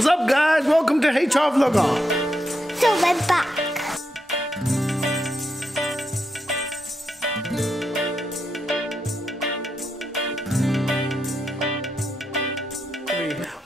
What's up, guys? Welcome to HR Vlogger. So we're back.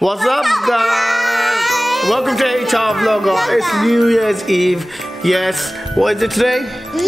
What's up, guys? Welcome to HR Vlogger. It's New Year's Eve. Yes. What is it today? New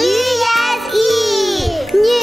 Year's Eve. New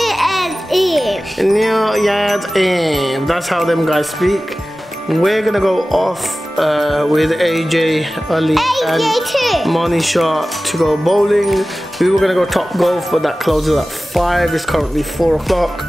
Year's Eve. New Year's Eve. That's how them guys speak. We're gonna go off uh, with AJ, Ali, AJ and Money Shot to go bowling. We were gonna go top golf, but that closes at five. It's currently four o'clock,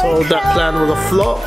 so that plan was a flop.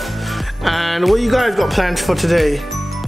And what you guys got planned for today?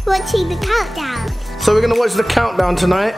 Watching the countdown. So we're gonna watch the countdown tonight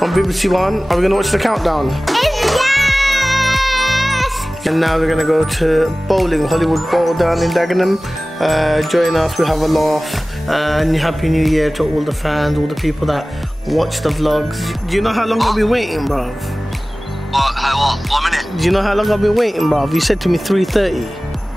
on BBC One. Are we gonna watch the countdown? And now we're gonna go to bowling, Hollywood Bowl down in Dagenham. Uh, join us, we have a laugh. And happy new year to all the fans, all the people that watch the vlogs. Do you know how long I've been waiting, bruv? What? What? One minute. Do you know how long I've been waiting, bruv? You said to me 3.30.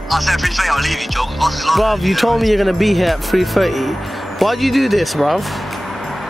I said 3.30 I'll leave you, Joe. Bruv, you told me you're gonna be here at 3.30. Why'd you do this, bruv?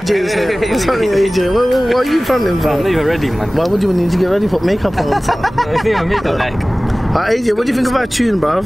AJ's here. What's happening, AJ? What, what, what are you fronting, I'm not even ready, man. Why would you need to get ready, put makeup on? It's not even makeup, like. Uh, AJ, what do you think of our tune, bruv?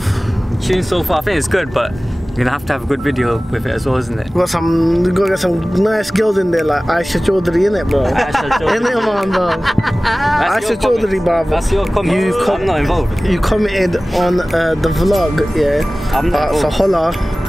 Tune so far, I think it's good, but you're gonna have to have a good video with it as well, isn't it? We got some, we got some nice girls in there like Aisha Chaudhary in it, bro. Aisha Chaudhary. In it, man, bro. That's Aisha. Chaudhary, bro. That's your comment. You com- I'm not involved. You commented on uh, the vlog, yeah. I'm not uh, so involved. holla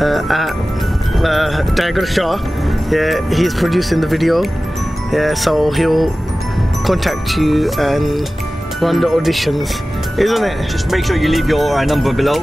uh, at uh, Tiger Shah. Yeah, he's producing the video. Yeah, so he'll contact you and run the auditions, isn't it? Just make sure you leave your uh, number below.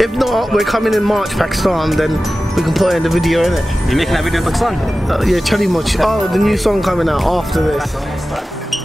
If not, we're coming in March, Pakistan. Then we can put in the video, innit? You're making that video in Pakistan? Uh, yeah, Chari Much. Oh, the new song coming out after this.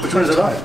Which one is it like?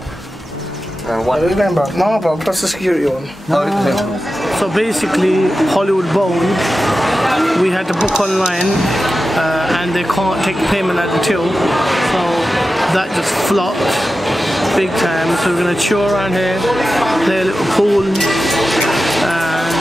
Uh, what? Remember? No, bro, that's the security one. No. So basically, Hollywood Bowl, we had to book online and they can't take payment at the till. So that just flopped big time. So we're gonna chill around here, play a little pool, and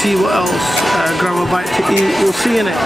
see what else. Uh, grab a bite to eat. We'll see in it.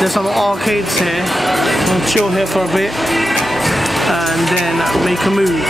There's some arcades here. We'll chill here for a bit and then make a move.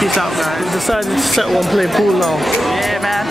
Peace out, guys. We decided to settle and play pool now. Yeah, man.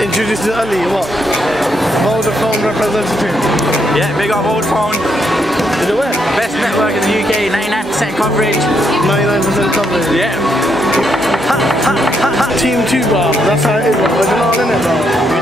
Introducing Ali, what? Vodafone representative. Yeah, big up Vodafone. Is it where? Best network in the UK, 99% coverage. 99% coverage. Yeah. Team 2 bar. That's how it is, bro. We're all in it, bro.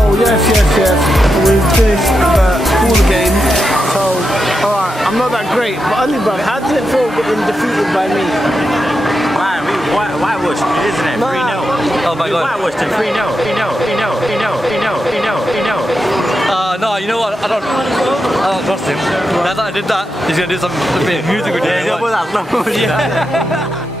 White, whitewashed, isn't it? 3 0. Oh my we god. whitewashed it 3 0. 3 0. 3 0. 3 0. 3 0. 3 0. 3 0. Uh, no, you know what? I don't, I don't trust him. Now that I did that, he's gonna do some bit of music with Yeah, it. yeah, but that's not yeah.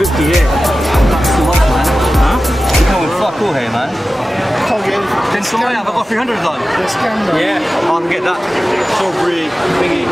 58. That's so much, man. Huh? You're going fuck all here, man. Then so I've got 300 on. Yeah, oh, I'll get that strawberry thingy.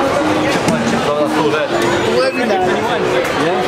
Chip one, chip one, that's all there. Yeah.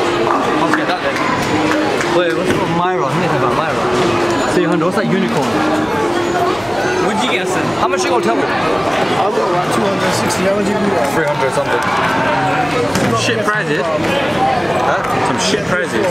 I'll get that then. Wait, what's about Myron? Anything about Myron? 300, what's that unicorn? What'd you guess then? How much you go total? I got around 260. How much you do? 300 something. Shit prices. Huh? Some shit prizes.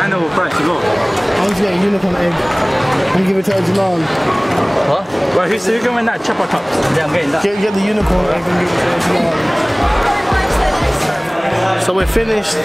Annual price, you go. I'm just getting a unicorn egg and give it to Ajlan. Huh? Well, who's who can win that chopper tops? Yeah, I'm getting that. Get, get the unicorn egg and give it to. So we're finished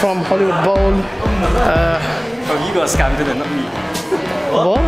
from Hollywood Bowl. Oh, you got scammed, didn't it? Not me. What?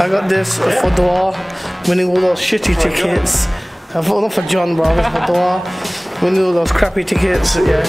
I got this for Dua, winning all those shitty tickets. Uh, for, not for John, bro, it's for Dua, win all those crappy tickets, yeah.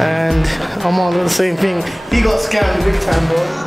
And I'm on the same thing. He got scammed big time, bro.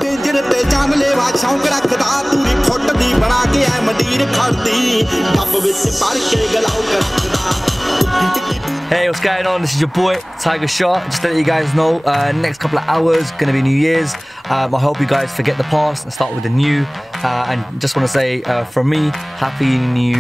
Hey, what's going on? This is your boy Tiger Shah. Just to let you guys know, uh, next couple of hours gonna be New Year's. Um, I hope you guys forget the past and start with the new. Uh, and just want to say uh, from me, happy New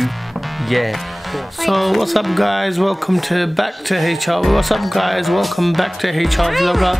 Year. So what's up guys? Welcome to back to HR. What's up guys? Welcome back to HR Vlogger.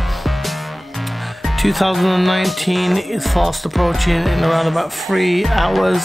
2019 is fast approaching in around about three hours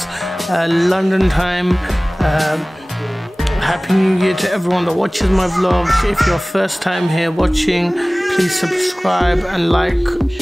uh, London time. Um Happy New Year to everyone that watches my vlogs. If you're first time here watching, please subscribe and like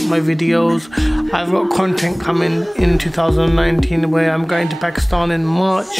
my videos. I've got content coming in 2019 where I'm going to Pakistan in March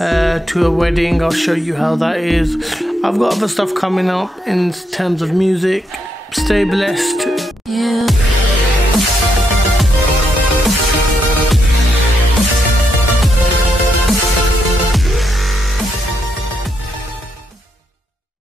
uh, to a wedding. I'll show you how that is. I've got other stuff coming up in terms of music. Stay blessed. You